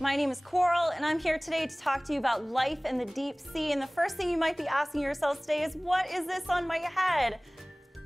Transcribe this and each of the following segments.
My name is Coral, and I'm here today to talk to you about life in the deep sea. And the first thing you might be asking yourselves today is, what is this on my head?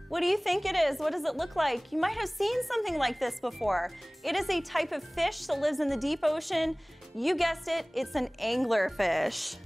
What do you think it is? What does it look like? You might have seen something like this before. It is a type of fish that lives in the deep ocean. You guessed it, it's an anglerfish.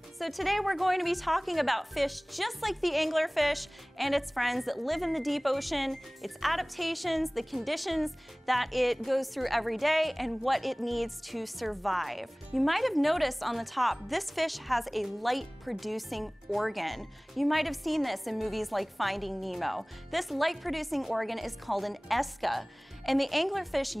So today we're going to be talking about fish just like the anglerfish and its friends that live in the deep ocean, its adaptations, the conditions that it goes through every day, and what it needs to survive. You might have noticed on the top, this fish has a light producing organ. You might have seen this in movies like Finding Nemo. This light producing organ is called an esca. And the anglerfish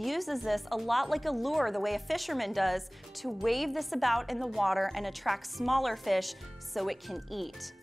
uses this a lot like a lure, the way a fisherman does, to wave this about in the water and attract smaller fish so it can eat.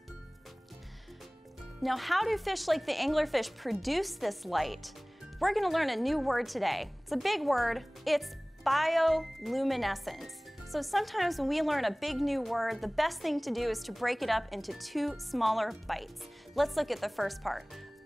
Now, how do fish like the anglerfish produce this light? We're gonna learn a new word today. It's a big word, it's bioluminescence. So sometimes when we learn a big new word, the best thing to do is to break it up into two smaller bites. Let's look at the first part,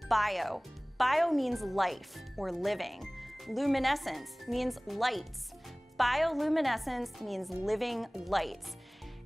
bio. Bio means life or living. Luminescence means lights. Bioluminescence means living lights.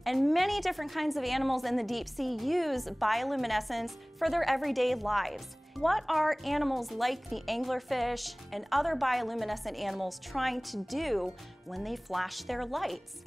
And many different kinds of animals in the deep sea use bioluminescence for their everyday lives. What are animals like the anglerfish and other bioluminescent animals trying to do when they flash their lights?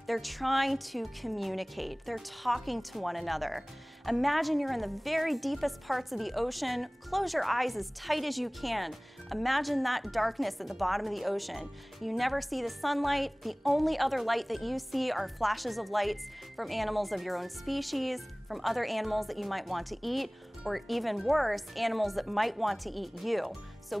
They're trying to communicate. They're talking to one another. Imagine you're in the very deepest parts of the ocean. Close your eyes as tight as you can. Imagine that darkness at the bottom of the ocean. You never see the sunlight. The only other light that you see are flashes of lights from animals of your own species, from other animals that you might want to eat, or even worse, animals that might want to eat you. So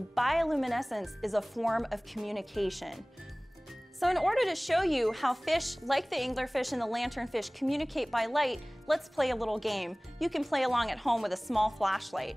bioluminescence is a form of communication. So in order to show you how fish like the anglerfish and the lanternfish communicate by light, let's play a little game. You can play along at home with a small flashlight.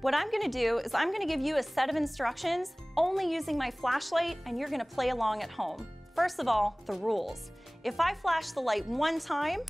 What I'm gonna do is I'm gonna give you a set of instructions only using my flashlight and you're gonna play along at home. First of all, the rules. If I flash the light one time,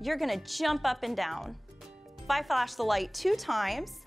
you're gonna jump up and down. If I flash the light two times,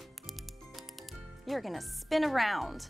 you're gonna spin around.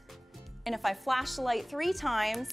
And if I flash the light three times,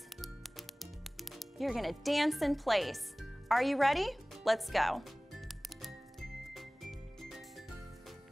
you're gonna dance in place. Are you ready? Let's go.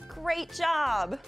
Great job.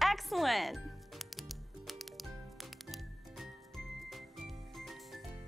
Excellent.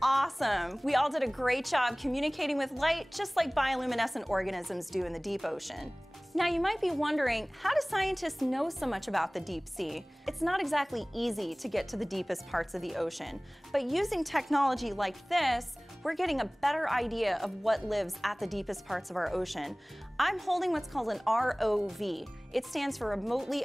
Awesome. We all did a great job communicating with light, just like bioluminescent organisms do in the deep ocean. Now you might be wondering, how do scientists know so much about the deep sea? It's not exactly easy to get to the deepest parts of the ocean, but using technology like this, we're getting a better idea of what lives at the deepest parts of our ocean. I'm holding what's called an ROV. It stands for Remotely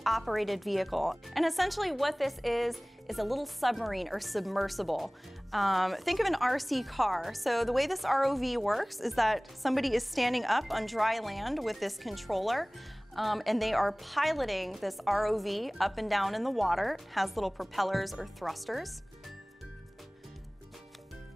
Operated Vehicle. And essentially what this is, is a little submarine or submersible. Um, think of an RC car. So the way this ROV works is that somebody is standing up on dry land with this controller um, and they are piloting this ROV up and down in the water, it has little propellers or thrusters.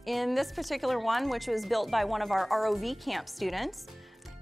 In this particular one, which was built by one of our ROV camp students,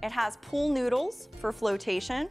it has pool noodles for flotation,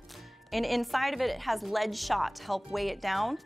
and inside of it, it has lead shot to help weigh it down.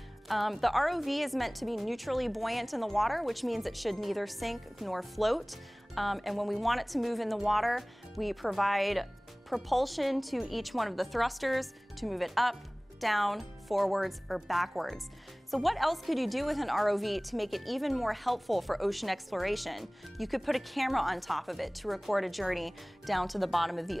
Um, the ROV is meant to be neutrally buoyant in the water, which means it should neither sink nor float. Um, and when we want it to move in the water, we provide propulsion to each one of the thrusters to move it up, down, forwards, or backwards. So what else could you do with an ROV to make it even more helpful for ocean exploration? You could put a camera on top of it to record a journey down to the bottom of the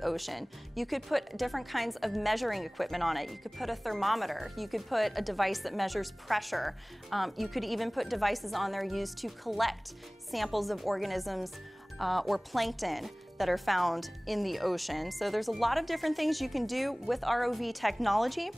ocean. You could put different kinds of measuring equipment on it. You could put a thermometer. You could put a device that measures pressure. Um, you could even put devices on there used to collect samples of organisms uh, or plankton that are found in the ocean. So there's a lot of different things you can do with ROV technology.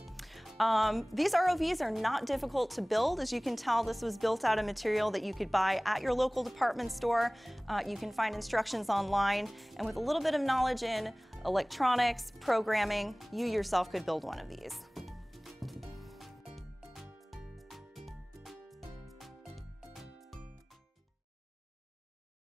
Um, these ROVs are not difficult to build. As you can tell, this was built out of material that you could buy at your local department store. Uh, you can find instructions online, and with a little bit of knowledge in electronics, programming, you yourself could build one of these.